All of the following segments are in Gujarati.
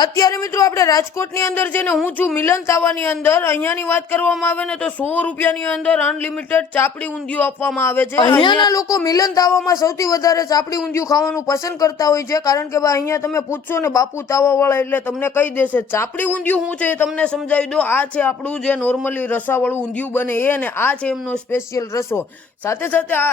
અત્યારે મિત્રો આપણે રાજકોટની અંદર છે ને હું છું મિલન તાવાની અંદર અહીંયાની વાત કરવામાં આવે ને તો સો રૂપિયાની અંદર અનલિમિટેડ ચાપડી ઊંધિયું આપવામાં આવે છે. અહીંયાના લોકો મિલન તાવામાં સૌથી વધારે ચાપડી ઊંધિયું ખાવાનું પસંદ કરતા હોય છે કારણ કે ભાઈ અહીંયા તમે પૂછશો ને બાપુ તાવાવાળા એટલે તમને કહી દેશે ચાપડી ઊંધિયું શું છે? એ તમને સમજાવી દો. આ છે આપણું જે નોર્મલી રસાવાળું ઊંધિયું બને એ અને આ છે એમનો સ્પેશિયલ રસો. સાથે સાથે આ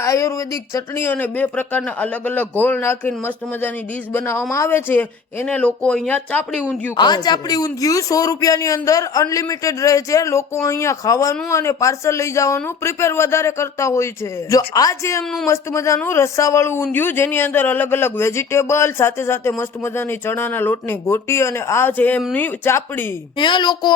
આયુર્વેદિક ચટણી અને બે પ્રકારના અલગ અલગ ઘોળ નાખીને મસ્ત મજાની ડીશ બનાવવામાં આવે છે. એને લોકો અહીંયા ચાપડી ઊંધિયું આ ચાપડી ઊંધિયું સો રૂપિયાની અંદર અનલિમિટેડ રહે છે. લોકો અહીંયા ખાવાનું અને પાર્સલ લઈ જવાનું પ્રિપેર વધારે કરતા હોય છે. જો આ છે એમનું મસ્ત મજાનું રસ્સાવાળું ઊંધિયું જેની અંદર અલગ અલગ વેજીટેબલ સાથે સાથે મસ્ત મજાની ચણાના લોટની ગોટી અને આ છે એમની ચાપડી. અહીંયા લોકો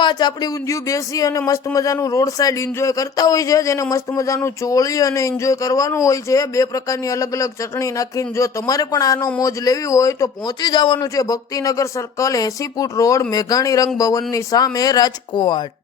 આ ચાપડી ઊંધિયું બેસી અને મસ્ત મજાનું રોડ સાઈડ એન્જોય કરતા હોય છે જેને મસ્ત મજાનું ચોળી અને એન્જોય કરવાનું હોય છે. બે પ્રકારની અલગ અલગ ચટણી નાખીને જો તમારે પણ આનો મોજ લેવી હોય તો પહોંચી જવાનું છે ભક્તિનગર સર્કલ એસી ફૂટ રોડ મેઘાણી રંગ ભવનની સામે રાજકોટ.